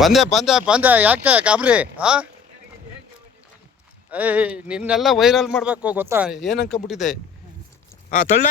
ಬಂದೆ ಬಂದೆ ಬಂದೆ. ಯಾಕೆ, ಗಾಬರಿ? ಹಾ ಏಯ್, ನಿನ್ನೆಲ್ಲ ವೈರಲ್ ಮಾಡಬೇಕು ಗೊತ್ತಾ? ಏನು ಅನ್ಕೊಂಬಿಟ್ಟಿದೆ ಹಾಂ ತಳ್ಳ?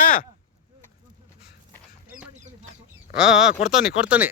ಹಾಂ ಹಾಂ ಕೊಡ್ತಾನೆ ಕೊಡ್ತಾನೆ.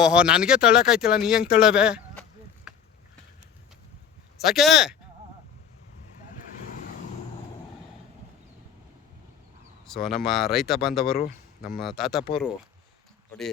ಓಹೋ, ನನಗೆ ತಳ್ಳಕ್ಕಾಯ್ತಿಲ್ಲ. ನೀ ಹೆಂಗೆ ತಳ್ಳವೆ? ಸಾಕೆ? ಸೊ ನಮ್ಮ ರೈತ ಬಾಂಧವರು, ನಮ್ಮ ತಾತಪ್ಪವರು, ನೋಡಿ,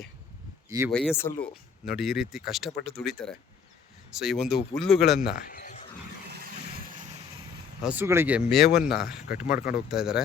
ಈ ವಯಸ್ಸಲ್ಲೂ ನೋಡಿ, ಈ ರೀತಿ ಕಷ್ಟಪಟ್ಟು ದುಡಿತಾರೆ. ಸೊ ಈ ಒಂದು ಹುಲ್ಲುಗಳನ್ನು, ಹಸುಗಳಿಗೆ ಮೇವನ್ನು ಕಟ್ ಮಾಡ್ಕೊಂಡು ಹೋಗ್ತಾ ಇದ್ದಾರೆ.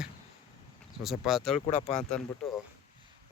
ಸೊ ಸ್ವಲ್ಪ ತಳ್ಕೊಡಪ್ಪ ಅಂತ ಅಂದ್ಬಿಟ್ಟು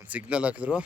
ಒಂದು ಸಿಗ್ನಲ್ ಹಾಕಿದ್ರು.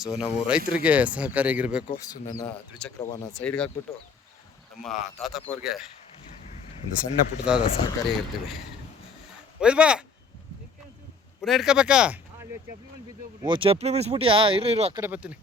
ಸೊ ನಾವು ರೈತರಿಗೆ ಸಹಕಾರಿಯಾಗಿರಬೇಕು. ಸೊ ನನ್ನ ದ್ವಿಚಕ್ರ ವಾಹನ ಸೈಡ್ಗೆ ಹಾಕ್ಬಿಟ್ಟು ನಮ್ಮ ತಾತಪ್ಪ ಅವ್ರಿಗೆ ಒಂದು ಸಣ್ಣ ಪುಟ್ಟದಾದ ಸಹಕಾರಿಯಾಗಿರ್ತೀವಿ ಹೋಯ್ಬಾ ಪುನಃ ಹಿಡ್ಕೋಬೇಕಾ? ಓ, ಚಪ್ಪಲಿ ಬಿಡಿಸ್ಬಿಟ್ಟಿಯಾ ಇರು ಇರು, ಆ ಕಡೆ ಬರ್ತೀನಿ.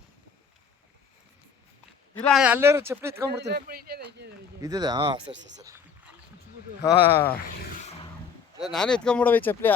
ಇಲ್ಲ, ಅಲ್ಲೇ ಚಪ್ಪಲಿ ಎತ್ಕೊಂಡ್ಬಿಡ್ತೀನಿ ಇದಿದೆ ಹಾಂ, ಸರಿ ಸರಿ ಸರಿ. ಹಾಂ. ನಾನೇ ಎತ್ಕೊಂಡ್ಬಿಡವೆ ಚಪ್ಪಲಿಯ.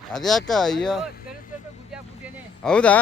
ಅದ್ಯಾಕ, ಅಯ್ಯೋ. ಹೌದಾ?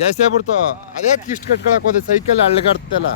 ಜಾಸ್ತಿ ಆಗ್ಬಿಡ್ತು. ಅದೇ ಇಷ್ಟು ಕಟ್ಕೊಳಕ್ ಹೋದೆ? ಸೈಕಲ್ ಅಳ್ಳಗಾಡ್ತಲ್ಲ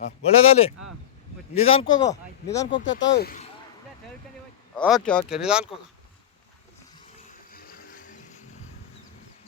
ಹಾಂ ಒಳ್ಳೇದಲ್ಲಿ ನಿಧಾನಕ್ಕೆ ಹೋಗೋ. ನಿಧಾನಕ್ಕೆ ಹೋಗ್ತಾ ಓಕೆ ಓಕೆ, ನಿಧಾನಕ್ಕೆ ಹೋಗು.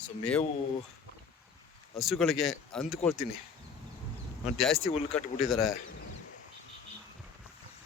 ಸೊ ಮೇವು ಹಸುಗಳಿಗೆ ಅಂದ್ಕೊಳ್ತೀನಿ. ಜಾಸ್ತಿ ಹುಲ್ಲು ಕಟ್ಬಿಟ್ಟಿದ್ದಾರೆ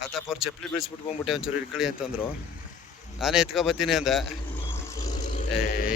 ಆತಪ್ಪ ಅವ್ರು ಚಪ್ಪಲಿ ಬೀಳಿಸ್ಬಿಟ್ಟು ಬಂದ್ಬಿಟ್ಟೆ ಒಂಚೂರು ಇಟ್ಕೊಳ್ಳಿ ಅಂತಂದರು. ನಾನೇ ಎತ್ಕೊ ಬರ್ತೀನಿ ಅಂದೆ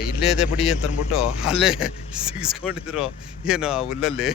ಇಲ್ಲೇ ಇದೆ ಬಿಡಿ ಅಂತ ಅಂದ್ಬಿಟ್ಟು ಅಲ್ಲೇ ಸಿಗಿಸ್ಕೊಂಡಿದ್ರು ಏನು ಆ ಹುಲ್ಲಲ್ಲಿ.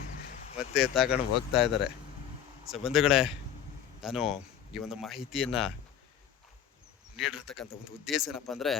ಮತ್ತೆ ತಗೊಂಡು ಹೋಗ್ತಾ ಇದ್ದಾರೆ ಸೊ ಬಂಧುಗಳೇ, ನಾನು ಈ ಒಂದು ಮಾಹಿತಿಯನ್ನು ನೀಡಿರ್ತಕ್ಕಂಥ ಒಂದು ಉದ್ದೇಶ ಏನಪ್ಪ ಅಂದರೆ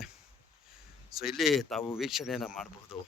ಸೊ ಇಲ್ಲಿ ತಾವು ವೀಕ್ಷಣೆಯನ್ನು ಮಾಡಬಹುದು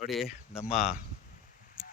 ನೋಡಿ, ನಮ್ಮ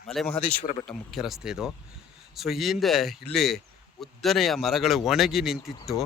ಮಲೆ ಮಹದೇಶ್ವರ ಬೆಟ್ಟ ಮುಖ್ಯ ರಸ್ತೆ ಇದು. ಸೊ ಈ ಹಿಂದೆ ಇಲ್ಲಿ ಉದ್ದನೆಯ ಮರಗಳು ಒಣಗಿ ನಿಂತಿತ್ತು.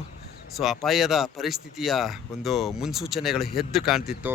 ಸೊ ಅಪಾಯದ ಪರಿಸ್ಥಿತಿಯ ಒಂದು ಮುನ್ಸೂಚನೆಗಳು ಎದ್ದು ಕಾಣ್ತಿತ್ತು.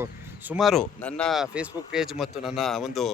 ಸುಮಾರು ನನ್ನ ಫೇಸ್ಬುಕ್ ಪೇಜ್ ಮತ್ತು ನನ್ನ ಒಂದು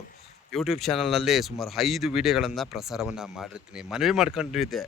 ಯೂಟ್ಯೂಬ್ ಚಾನಲ್ನಲ್ಲಿ ಸುಮಾರು ಐದು ವಿಡಿಯೋಗಳನ್ನು ಪ್ರಸಾರವನ್ನು ಮಾಡಿರ್ತೀನಿ. ಮನವಿ ಮಾಡ್ಕೊಂಡಿದ್ದೆ.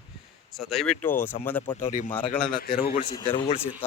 ಸೊ ದಯವಿಟ್ಟು ಸಂಬಂಧಪಟ್ಟವ್ರು ಈ ಮರಗಳನ್ನು ತೆರವುಗೊಳಿಸಿ ತೆರವುಗೊಳಿಸಿ ಅಂತ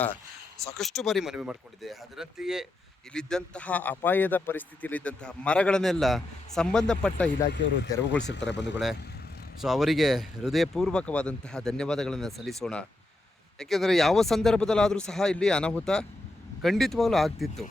ಸಾಕಷ್ಟು ಬಾರಿ ಮನವಿ ಮಾಡಿಕೊಂಡಿದ್ದೆ. ಅದರಂತೆಯೇ ಇಲ್ಲಿದ್ದಂತಹ ಅಪಾಯದ ಪರಿಸ್ಥಿತಿಯಲ್ಲಿದ್ದಂತಹ ಮರಗಳನ್ನೆಲ್ಲ ಸಂಬಂಧಪಟ್ಟ ಇಲಾಖೆಯವರು ತೆರವುಗೊಳಿಸಿರ್ತಾರೆ ಬಂಧುಗಳೇ. ಸೊ ಅವರಿಗೆ ಹೃದಯಪೂರ್ವಕವಾದಂತಹ ಧನ್ಯವಾದಗಳನ್ನು ಸಲ್ಲಿಸೋಣ. ಯಾಕೆಂದರೆ ಯಾವ ಸಂದರ್ಭದಲ್ಲಾದರೂ ಸಹ ಇಲ್ಲಿ ಅನಾಹುತ ಖಂಡಿತವಾಗಲೂ ಆಗ್ತಿತ್ತು.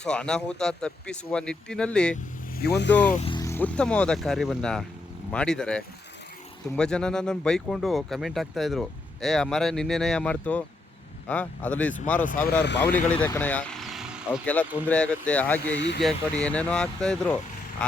ಸೊ ಅನಾಹುತ ತಪ್ಪಿಸುವ ನಿಟ್ಟಿನಲ್ಲಿ ಈ ಒಂದು ಉತ್ತಮವಾದ ಕಾರ್ಯವನ್ನು ಮಾಡಿದರೆ ತುಂಬ ಜನ ನನ್ನನ್ನು ಬೈಕೊಂಡು ಕಮೆಂಟ್ ಆಗ್ತಾಯಿದ್ರು ಏ ಆ ಮರ ನಿನ್ನೆನೆಯ ಮಾಡ್ತು? ಹಾಂ ಅದರಲ್ಲಿ ಸುಮಾರು ಸಾವಿರಾರು ಬಾವಲಿಗಳಿದೆ ಕಣಯ್ಯ. ಅವಕ್ಕೆಲ್ಲ ತೊಂದರೆ ಆಗುತ್ತೆ. ಹಾಗೆ ಹೀಗೆ ಅಂದ್ಕೊಂಡು ಏನೇನೋ ಆಗ್ತಾಯಿದ್ರು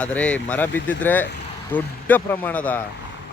ಆದರೆ ಮರ ಬಿದ್ದಿದ್ರೆ ದೊಡ್ಡ ಪ್ರಮಾಣದ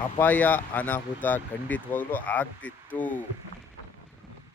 ಅಪಾಯ, ಅನಾಹುತ ಖಂಡಿತವಾಗ್ಲೂ ಆಗ್ತಿತ್ತು.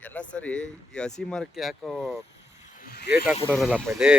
ಎಲ್ಲ ಸರಿ, ಈ ಹಸಿ ಮರಕ್ಕೆ ಯಾಕೋ ಗೇಟ್ ಹಾಕ್ಬಿಡೋರಲ್ಲಪ್ಪ ಇಲ್ಲಿ?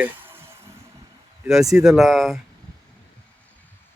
ಇದು ಹಸಿ ಇದಲ್ಲ?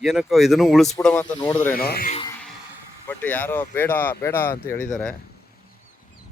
ಏನಕ್ಕೋ ಇದನ್ನು ಉಳಿಸ್ಬಿಡವ ಅಂತ ನೋಡಿದ್ರೇನೋ? ಬಟ್ ಯಾರೋ ಬೇಡ ಬೇಡ ಅಂತ ಹೇಳಿದ್ದಾರೆ.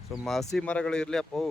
ಸೊ ಹಸಿ ಮರಗಳು ಇರಲಿ ಅಪ್ಪವು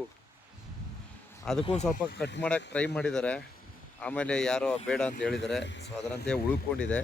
ಅದಕ್ಕೂ ಸ್ವಲ್ಪ ಕಟ್ ಮಾಡೋಕೆ ಟ್ರೈ ಮಾಡಿದ್ದಾರೆ ಆಮೇಲೆ ಯಾರೋ ಬೇಡ ಅಂತ ಹೇಳಿದ್ದಾರೆ ಸೊ ಅದರಂತೆ ಉಳ್ಕೊಂಡಿದೆ.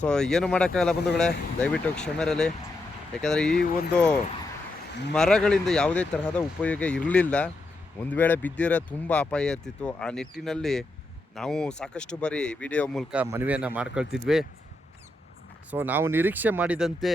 ಸೊ ಏನು ಮಾಡೋಕ್ಕಾಗಲ್ಲ ಬಂಧುಗಳೇ, ದಯವಿಟ್ಟು ಕ್ಷಮೆರಲಿ ಯಾಕೆಂದರೆ ಈ ಒಂದು ಮರಗಳಿಂದ ಯಾವುದೇ ತರಹದ ಉಪಯೋಗ ಇರಲಿಲ್ಲ. ಒಂದು ವೇಳೆ ಬಿದ್ದಿರೋ ತುಂಬ ಅಪಾಯ ಇರ್ತಿತ್ತು. ಆ ನಿಟ್ಟಿನಲ್ಲಿ ನಾವು ಸಾಕಷ್ಟು ಬಾರಿ ವಿಡಿಯೋ ಮೂಲಕ ಮನವಿಯನ್ನು ಮಾಡ್ಕೊಳ್ತಿದ್ವಿ. ಸೊ ನಾವು ನಿರೀಕ್ಷೆ ಮಾಡಿದಂತೆ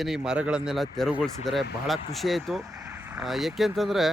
ಏನು ಈ ಮರಗಳನ್ನೆಲ್ಲ ತೆರವುಗೊಳಿಸಿದರೆ, ಬಹಳ ಖುಷಿಯಾಯಿತು ಏಕೆಂತಂದರೆ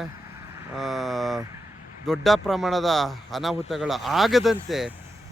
ದೊಡ್ಡ ಪ್ರಮಾಣದ ಅನಾಹುತಗಳು ಆಗದಂತೆ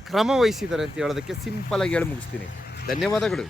ಕ್ರಮ ವಹಿಸಿದ್ದಾರೆ ಅಂತ ಹೇಳೋದಕ್ಕೆ ಸಿಂಪಲಾಗಿ ಹೇಳಿ ಮುಗಿಸ್ತೀನಿ. ಧನ್ಯವಾದಗಳು.